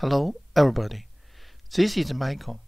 Hello everybody, this is Michael.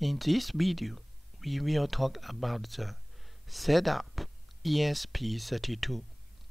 In this video, we will talk about the setup ESP32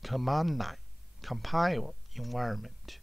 command line compile environment.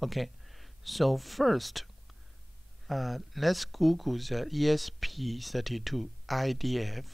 Okay, so first, uh, let's Google the ESP32 IDF.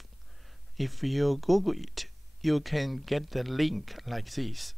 If you Google it, you can get the link like this.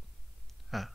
Uh,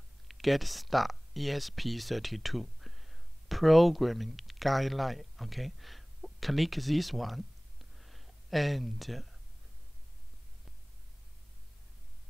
get start ESP32 programming guideline okay? Click this one and uh,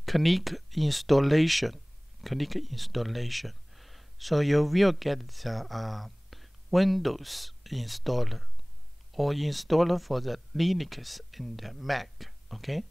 click installation click installation. So you will get the uh, Windows installer or installer for the Linux and the Mac okay?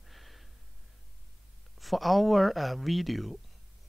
For our uh, video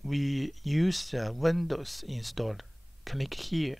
we use the Windows installer. Click here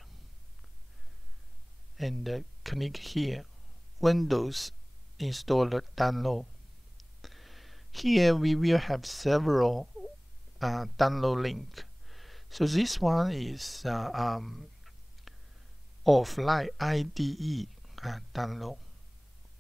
and uh, click here. Windows installer download. Here we will have several uh, download link. So this one is uh, um, offline IDE uh, download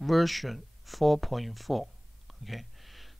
version 4.4 okay?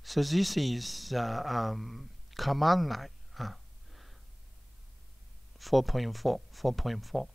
So this is uh, um, command line uh, 4.4 4.4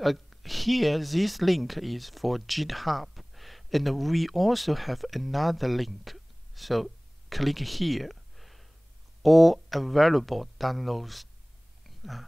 uh, here this link is for github. And we also have another link. So click here. All available downloads. Uh,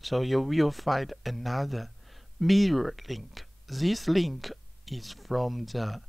so you will find another mirror link. This link is from the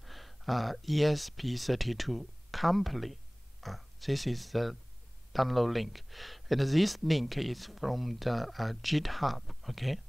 uh, ESP32 company. Uh, this is the download link. And this link is from the uh, github okay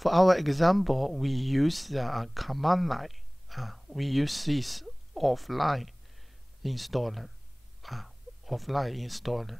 for our example, we use the uh, command line. Uh, we use this offline installer. Uh, offline installer.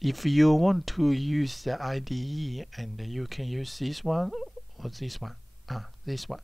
If you want to use the IDE, and you can use this one or this one. Ah, this one.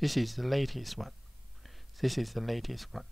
This is the latest one. This is the latest one.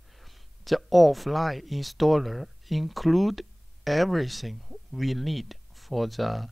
The offline installer include everything we need for the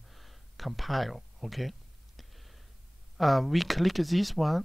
compile. Okay uh, we click this one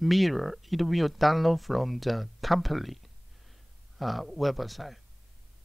mirror. It will download from the company uh, website.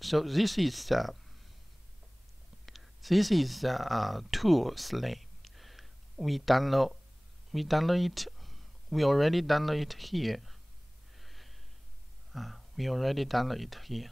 So this is uh, this is uh, uh, tools name we download we download it. We already download it here. Uh, we already download it here.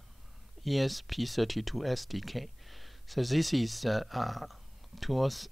ESP32 SDK so this is uh, uh, tools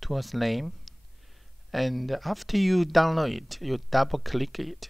tools name and after you download it you double click it.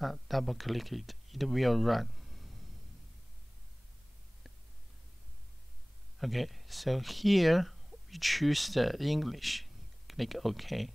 Uh, double click it. It will run. Okay so here we choose the English. Click OK.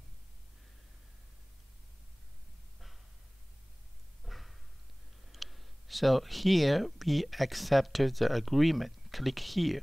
So here we accept the agreement. Click here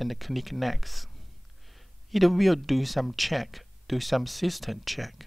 and click next it will do some check, do some system check.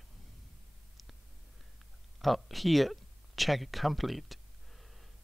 Uh, here, check complete,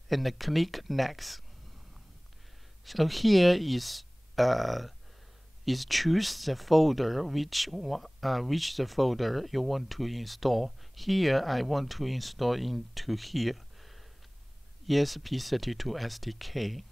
and click next. So here is uh, is choose the folder which uh, which the folder you want to install. Here I want to install into here ESP32 SDK.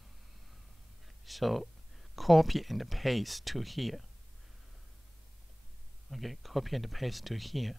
So copy and paste to here okay copy and paste to here.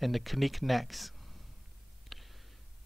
And click next.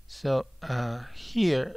So uh, here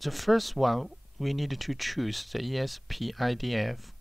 the first one we need to choose the ESP IDF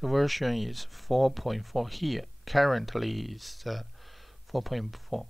the version is 4.4 here currently is uh, 4.4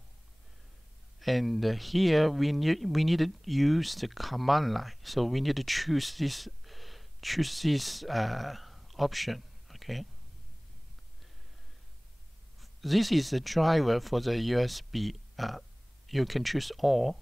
and uh, here we need we need to use the command line. So we need to choose this choose this uh, option okay this is the driver for the USB. Uh, you can choose all,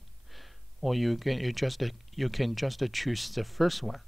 or you can you just you can just choose the first one.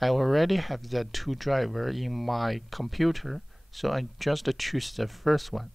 I already have the two driver in my computer, so I just choose the first one.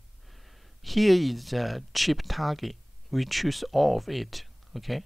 Here is the chip target. We choose all of it. Okay,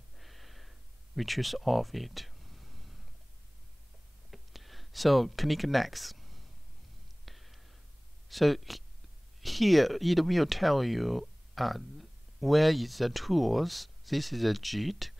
we choose all of it. So click next. So here it will tell you uh, where is the tools. This is a Git,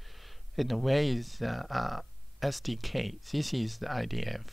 and where is the uh, SDK. This is the IDF,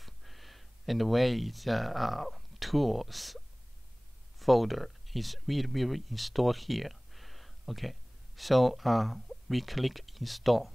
and where is the uh, tools folder is we will install here. Okay, so uh, we click install.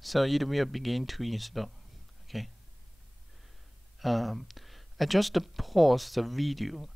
So it will begin to install. Um, I just pause the video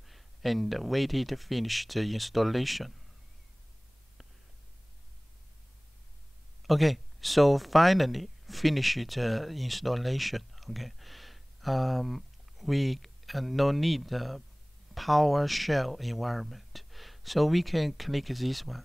and waited to finish the installation. Okay, so finally finish the installation. Okay, um, we uh, no need the PowerShell environment, so we can click this one,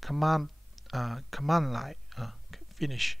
command uh, command line, uh, finish.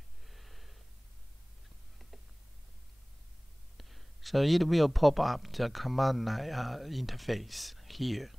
So it will pop up the command line uh, interface here.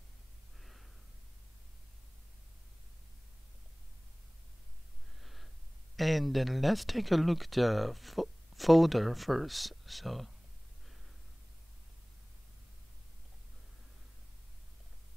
And let's take a look at the fo folder first. So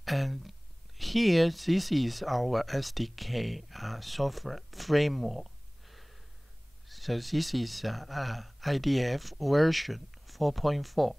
and here this is our SDK uh, software framework. So this is uh, uh, IDF version 4.4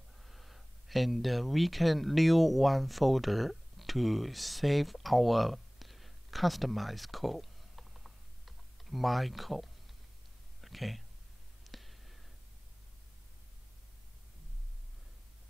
and uh, we can new one folder to save our customized code. My code. Okay.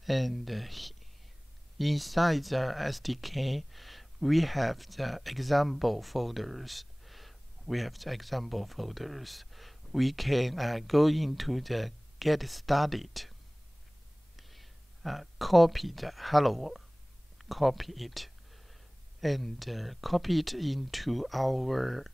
And uh, inside the SDK we have the example folders. We have the example folders. We can uh, go into the get started uh, copy the hello world, copy it and uh, copy it into our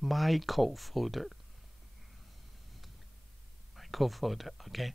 my code folder. My code folder okay.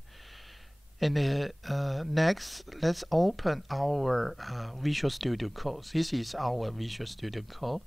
And uh, uh, next let's open our uh, Visual Studio Code. This is our Visual Studio Code.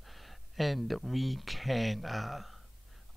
And we can uh,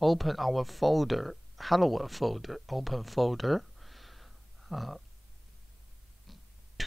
open our folder hello world folder open folder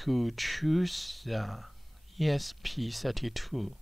to choose the ESP32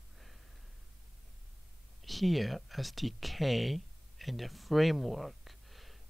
here SDK and the framework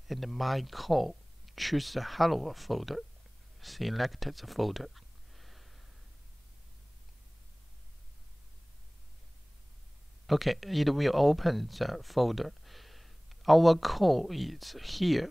and my code choose the hello folder select the folder. Okay it will open the folder. Our code is here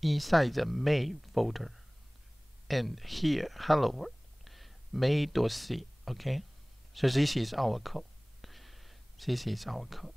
inside the main folder and here hello main.c okay? So this is our code. This is our code.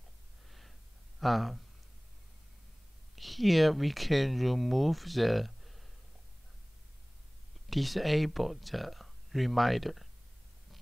Uh, here we can remove the disable the reminder.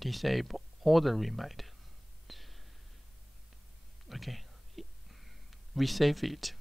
Disable all the reminder. Okay. We save it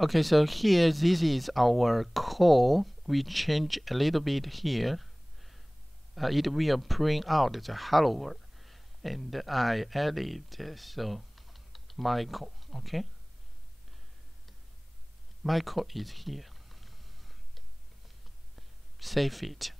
okay so here this is our code we change a little bit here. Uh, it will print out the hello world. And I added so Michael okay? Michael is here. Save it.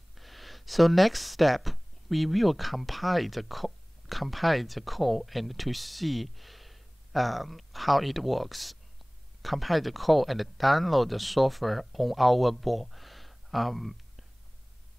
So next step we will compile the compile the code and to see um, how it works compile the code and download the software on our board. Um,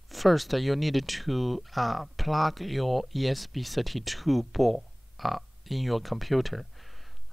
first, you need to uh, plug your ESP32 board uh, in your computer.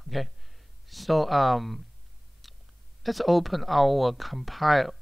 Okay, so um, let's open our compile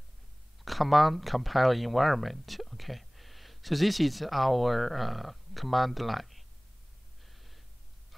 command compile environment. Okay, so this is our uh, command line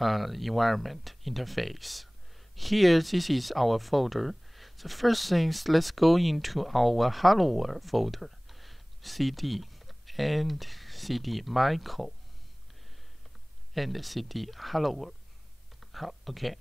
uh, environment interface here this is our folder. The first things let's go into our world folder. Cd and cd Michael. And cd world okay.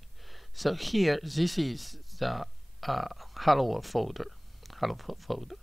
So here this is the uh, world folder. Hello world folder.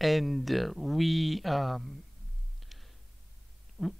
And uh, we um,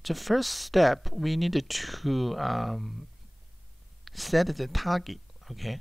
the first step we need to um, set the target okay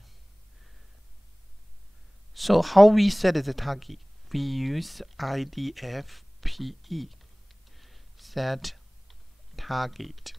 So how we set the target? We use IDF-PE set target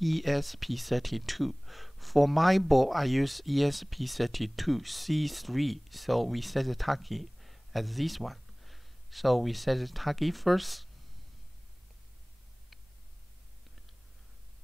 ESP32. For my board, I use ESP32C3. So we set the target as this one. So we set the target first.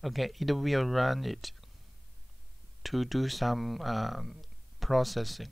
Okay, it will run it to do some um, processing,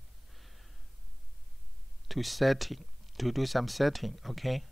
to setting, to do some setting. Okay.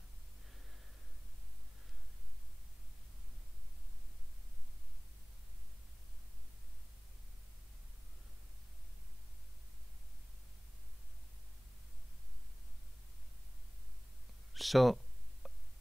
so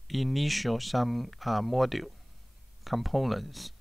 initial some uh, module components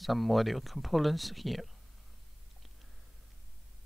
some module components here.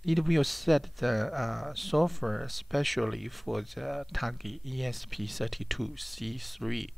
It will set the uh, software especially for the target ESP32C3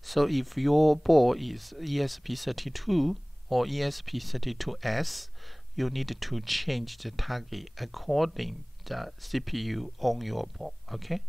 so if your board is ESP32 or ESP32S you need to change the target according the CPU on your board okay?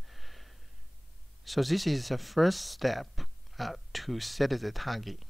So this is the first step uh, to set the target.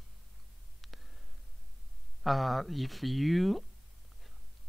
Uh, if you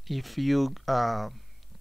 if you uh,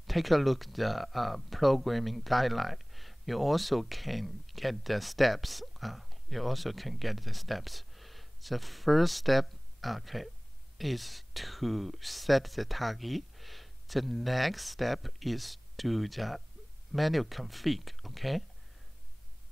take a look at the uh, programming guideline, you also can get the steps. Uh, you also can get the steps. The first step, okay, is to set the target. The next step is to the manual config. Okay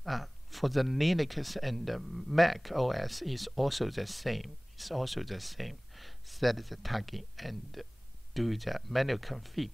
uh, for the Linux and the Mac OS is also the same. It's also the same. Set the target and do the manual config.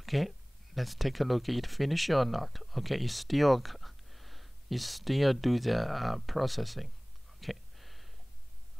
Okay, let's take a look. It finish or not? Okay, it still it still do the uh, processing. Okay,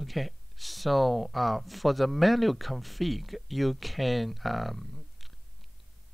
okay. So uh, for the manual config, you can um,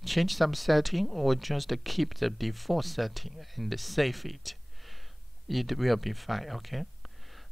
change some setting or just keep the default setting and save it it will be fine okay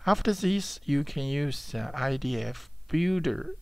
after this you can use the IDF builder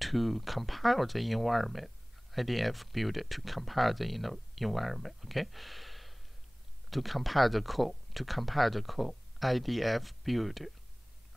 to compile the environment IDF builder to compile the environment okay to compile the code to compile the code IDF builder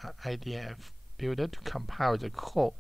uh, IDF builder to compile the code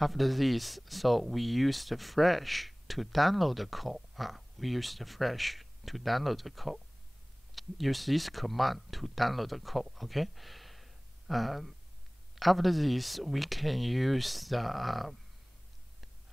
after this so we use the flash to download the code. Uh, we use the Flash to download the code. Use this command to download the code. Okay. Um, after this, we can use the uh,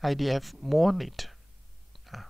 IDF monitor. Uh,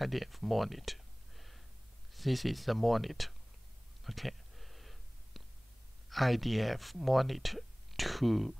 IDF monitor. This is the monitor. Okay. IDF monitor to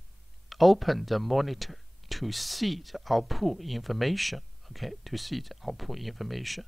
open the monitor to see the output information okay to see the output information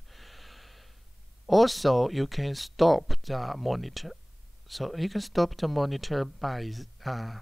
also you can stop the monitor so you can stop the monitor by uh,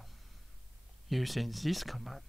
using this command.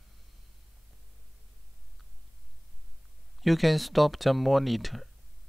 You can stop the monitor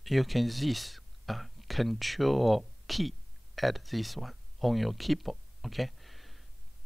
you can this uh, control key at this one on your keyboard okay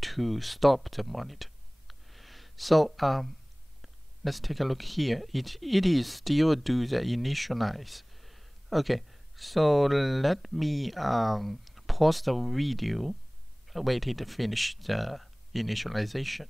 to stop the monitor. So um, let's take a look here. It it is still do the initialize. Okay so let me um, pause the video wait it to finish the initialization.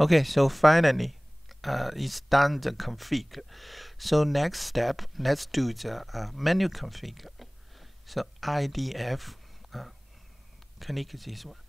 Okay so finally uh, it's done the config. So next step let's do the uh, menu config. So IDF uh, click this one.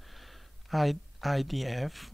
I, IDF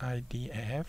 IDF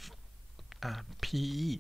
uh, PE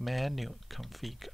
menu config.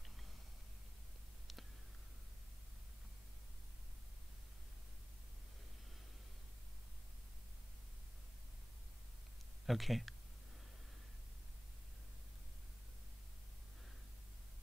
Okay.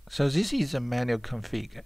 So this is a manual config.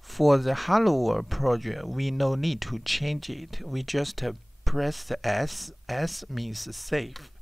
For the World project, we no need to change it. We just uh, press S. S means save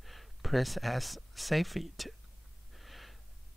press S save it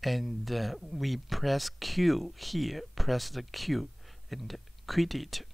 and uh, we press Q here press the Q and quit it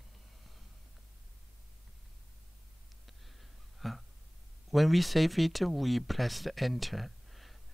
when we save it we press enter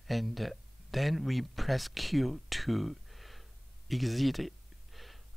and then we press Q to exit it.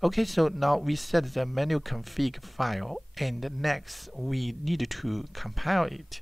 Okay so now we set the manual config file and next we need to compile it.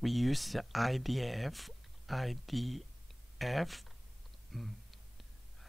We use the idf idf mm,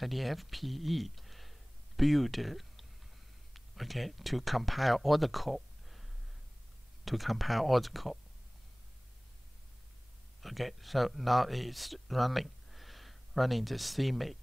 idf build okay to compile all the code to compile all the code okay so now it's running running the CMake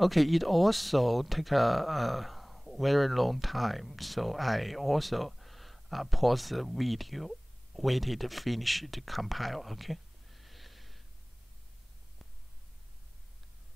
okay it also take a, a very long time so I also uh, pause the video waited to finish to compile okay?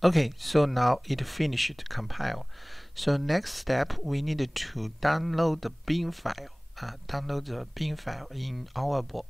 Okay so now it finished to compile so next step we need to download the bin file uh, download the bin file in our board.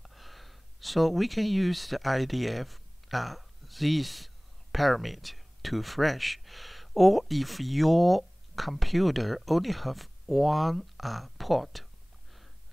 So we can use the IDF uh, this parameter to flash or if your computer only have one uh, port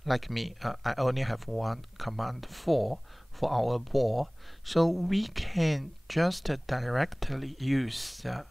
like me uh, I only have one command 4 for our board so we can just directly use the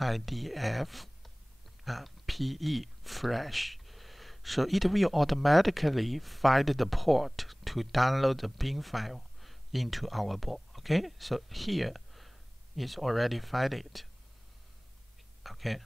IDF uh, PE flash so it will automatically find the port to download the bin file into our board okay? So here it's already find it okay?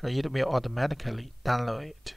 So it will automatically download it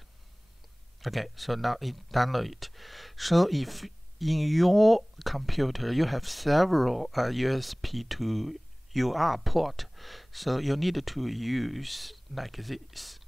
okay? So now it download it. So if in your computer you have several uh, USB to UART port so you need to use like this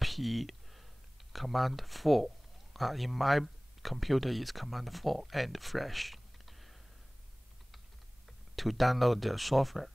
P command 4 uh, in my computer is command 4 and flash to download the software.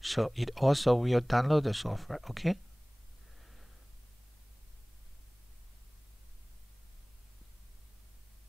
So it also will download the software okay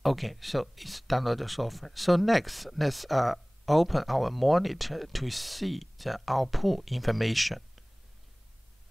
okay so it's download the software. So next let's uh, open our monitor to see the output information.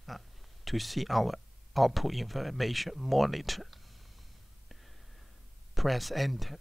Uh, to see our output information monitor. Press enter.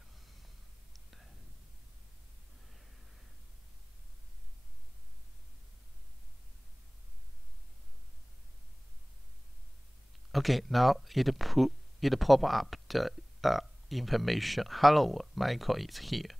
Okay now it put it pop up the uh, information. Hello Michael is here.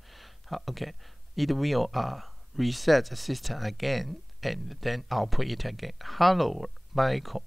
Okay. It will uh, reset the system again and then output it again. Hello Michael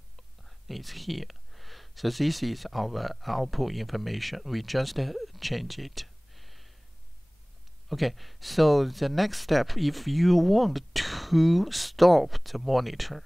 is here. So this is our output information. We just uh, change it. Okay. So the next step if you want to stop the monitor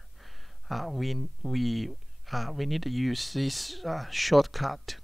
uh, we we uh, we need to use this uh, shortcut.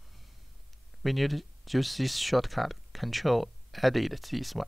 We need use this shortcut control edit this one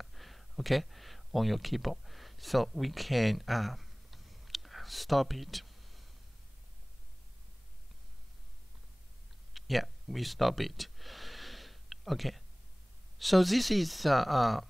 okay on your keyboard. So we can uh, stop it. Yeah we stop it. Okay. So this is uh, uh,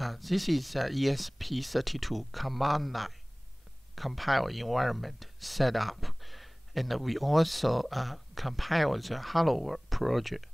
uh this is uh, ESP32 command line compile environment setup. And we also uh, compile the Hello world project,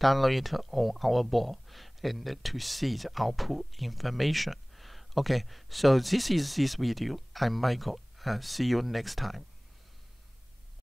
download it on our board, and to see the output information. Okay, so this is this video. I'm Michael. Uh, see you next time.